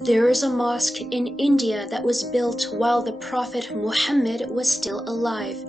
There is a mosque in India that was built while the Prophet Muhammad was still alive.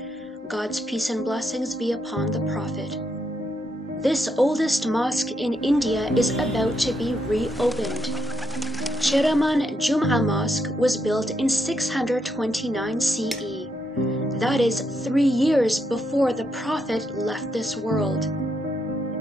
God's peace and blessings be upon the Prophet. This oldest mosque in India is about to be reopened. Cheraman Jum'a Mosque was built in 629 CE. That is three years before the Prophet left this world.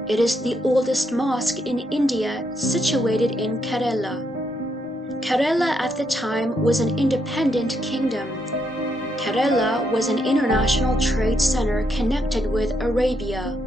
It is the oldest mosque in India situated in Kerala. Kerala at the time was an independent kingdom. Kerala was an international trade center connected with Arabia.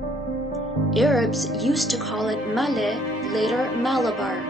Arabs used to call it Malé, later Malabar.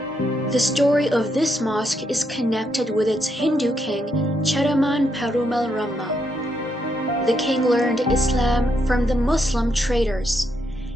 The story of this mosque is connected with its Hindu king, Cheraman Perumal Rama. The king learned Islam from the Muslim traders.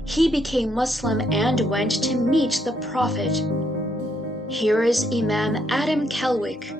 He became Muslim and went to meet the Prophet. Here is Imam Adam Kelwick,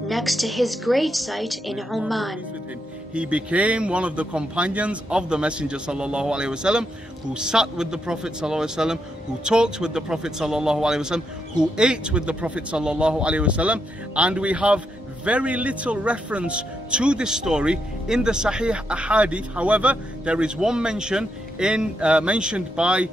next to his gravesite in Oman. He became one of the companions of the Messenger وسلم, who sat with the Prophet وسلم, who talked with the Prophet وسلم, who ate with the Prophet وسلم, and we have very little reference to this story in the Sahih Ahadith. However, there is one mention in uh, mentioned by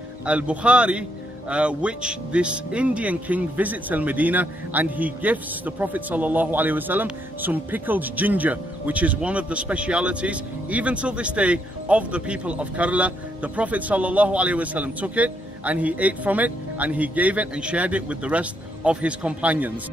Al-Bukhari uh, which this Indian king visits Al Medina and he gifts the Prophet ﷺ some pickled ginger, which is one of the specialities, even till this day, of the people of Kerala. The Prophet ﷺ took it and he ate from it and he gave it and shared it with the rest of his companions.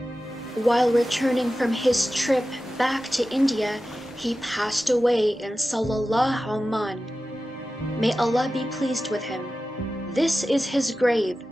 While returning from his trip back to India, he passed away in Salalah Oman. May Allah be pleased with him. This is his grave.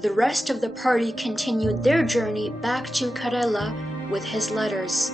The rest of the party continued their journey back to Kerala with his letters.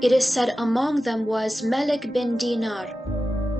It is said among them was Malik bin Dinar.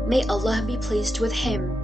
May Allah be pleased with him.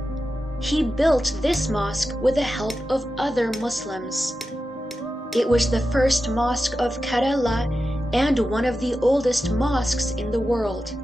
He built this mosque with the help of other Muslims. It was the first mosque of Kerala and one of the oldest mosques in the world.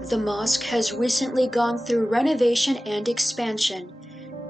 The mosque has recently gone through renovation and expansion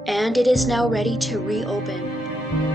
and it is now ready to reopen.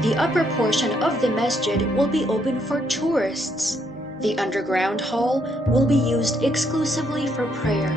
The upper portion of the masjid will be open for tourists. The underground hall will be used exclusively for prayer.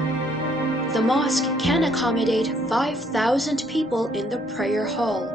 The mosque can accommodate 5,000 people in the prayer hall.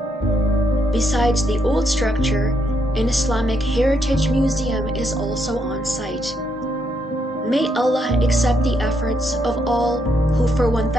Besides the old structure, an Islamic Heritage Museum is also on site. May Allah accept the efforts of all who for 1,000